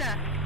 правильно?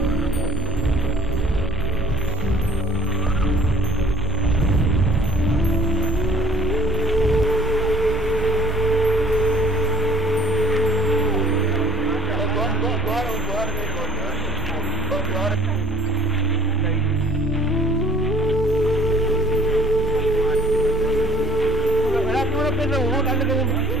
现在我们赶紧给我们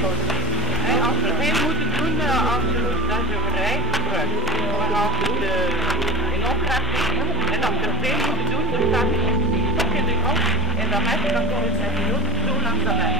Als we geen moeten doen, als ze dan ze gebruiken. Maar als het eh, in opdracht is, en als ze veel moeten doen, dan staat die, stok in de grond. En dan met dan komt het met die zo langs de weg.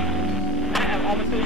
En om het te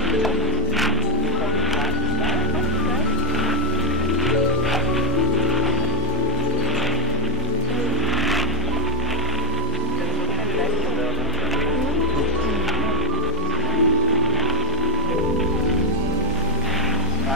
doen.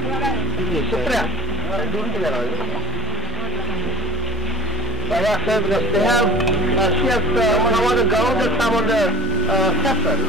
it together. Baba said they have, uh, she has uh, some of the ground and some of the uh, saffron.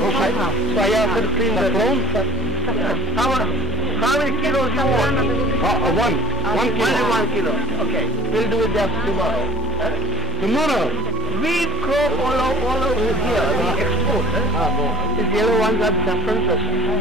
Okay. So I have to clean the ground. How, how many kilos you want? Uh, one. One kilo. one kilo. Okay. We'll do it just tomorrow. Tomorrow. We crop all, o- all over here. We export. Huh? Ah, bon. These yellow ones are.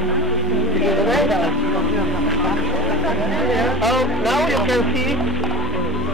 Oh, now you can see.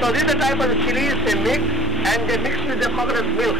So this is the type of chilies they mix and they mix with the coconut milk.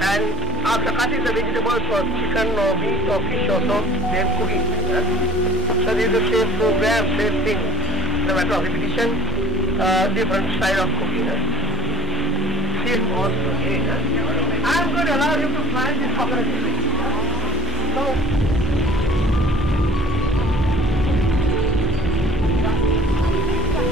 And after cutting the vegetables or chicken or meat or fish or so, they cook it. huh? So this is the same program, same thing. No matter of repetition, uh, different style of cooking. Same also I'm going to allow you to plant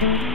These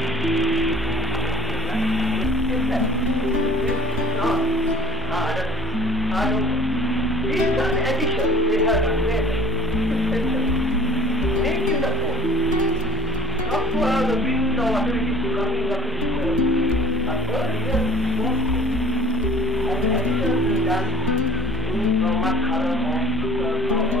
in Roma color